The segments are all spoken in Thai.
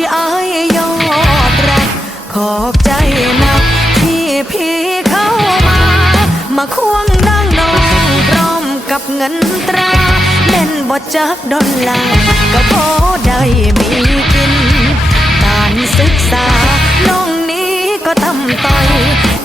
ที่อายยอดรัก ขอบใจนะที่พี่เข้ามา มาควงดังน้องพร้อมกับเงินตราเล่นบทจักดอลลาร์ก็พอได้มีกิน การศึกษา น้องนี้ก็ทำต่อย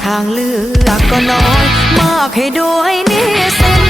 ทางเลือกก็น้อย มากให้ด้วยนี่สิน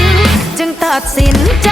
จึงตัดสินใจ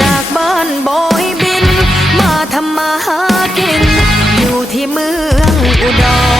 จากบ้านบอย องอุดร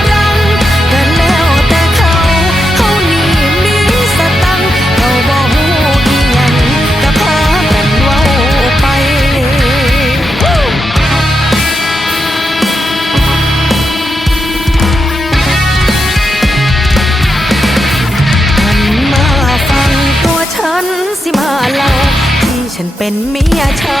ฉันเป็นเมียเช่า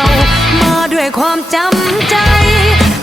มาด้วยความจำใจ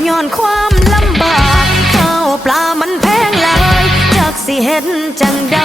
ย้อนความลำบากข้าวปลามันแพงหลายจากสิเห็นจังใด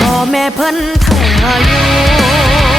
พ่อแม่เพิ่นทาอยู่